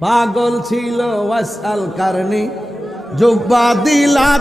পাগল ছিল ওয়াসাল কারণে। জুব্বা দিলা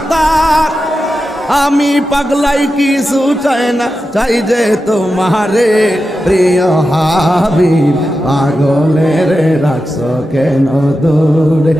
আমি পাগলাই কিছু চাই না, চাই যে তোমারে। প্রিয় হাবিব, পাগলের রাখছ কেন দূরে?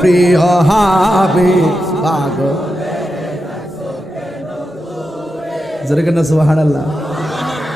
প্রিয়- হাবিব, পাগল।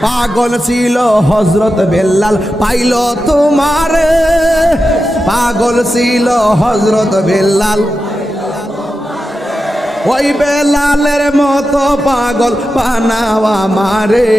পাগল ছিল হজরত বেল্লাল, পাইল তোমারে। পাগল ছিল হজরত বেলাল ওই বেলালের মতো পাগল পানাওয়া মারে।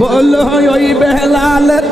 বলো ওই বেলালের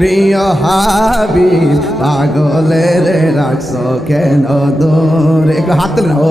প্রিয় হাবি পাগলের রাখছ কেন দূরে? হাত। ও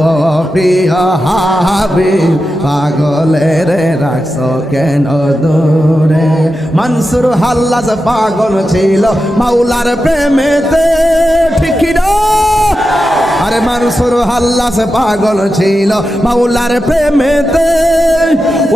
প্রিয় হাবি পাগলের রাখছ কেন দূরে? মনসুর হাল্লাস পাগল ছিল মাওলার প্রেমেতে, ঠিক না? আরে মানুষের হাল্লাস পাগল ছিল। মাওলার প্রেমেতে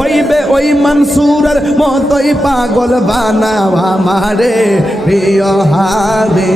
ওই বে, ওই মনসুরের মতোই পাগল বানাও আমারে। প্রিয় হাবে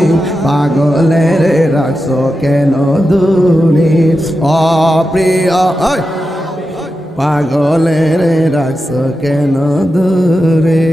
পাগলের রাখছো কেন দূরে অপ্রিয় পাগলের রাখছো কেন দূরে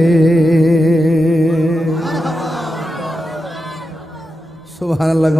সুবহানাল্লাহ